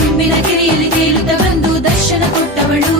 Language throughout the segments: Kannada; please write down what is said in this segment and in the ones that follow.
ತುಂಬಿನ ಕೆರೆಯಲ್ಲಿ ತೇಲುತ್ತ ಬಂದು ದರ್ಶನ ಕೊಟ್ಟವಳು.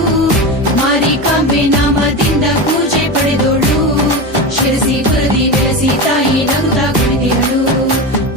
ಮಾರಿಕಾಂಬೆ ನಾಮದಿಂದ ಪೂಜೆ ಪಡೆದೋಳು. ಶಿರಸಿ ಪುರದಿ ನೆಲೆಸಿ ತಾಯಿ ನಗುತ್ತಾ ಕುಳಿತಿರಳು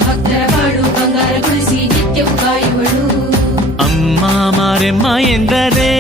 ಭಕ್ತರ ಬಾಳು ಬಂಗಾರಗೊಳಿಸಿ ನಿತ್ಯವು ಕಾಯುವಳು. ಅಮ್ಮ ಮಾರೆಮ್ಮ ಎಂದರೆ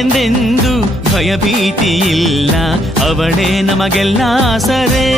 ಎಂದೆಂದು ಭಯಭೀತಿ ಇಲ್ಲ ಅವಳೇ ನಮಗೆಲ್ಲ ಸರೇ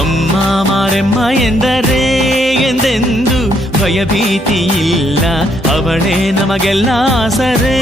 ಅಮ್ಮ ಮಾರೆಮ್ಮ ಎಂದರೆ ಎಂದೆಂದು ಭಯಭೀತಿ ಇಲ್ಲ ಅವಳೇ ನಮಗೆಲ್ಲ ಸರೇ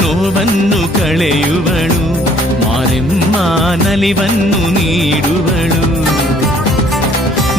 ನೋವನ್ನು ಕಳೆಯುವಳು, ಮಾರೆಮ್ಮ ನಲಿವನ್ನು ನೀಡುವಳು.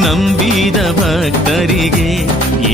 ನಂಬಿದ ಭಕ್ತರಿಗೆ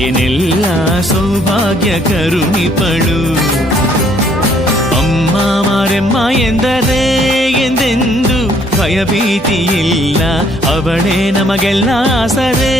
ಏನೆಲ್ಲ ಸೌಭಾಗ್ಯ ಕರುಣಿಪಳು. ಅಮ್ಮ ಮಾರೆಮ್ಮ ಎಂದರೆ ಎಂದೆಂದು ಭಯಭೀತಿ ಇಲ್ಲ ಅವಳೇ ನಮಗೆಲ್ಲ ಸರೇ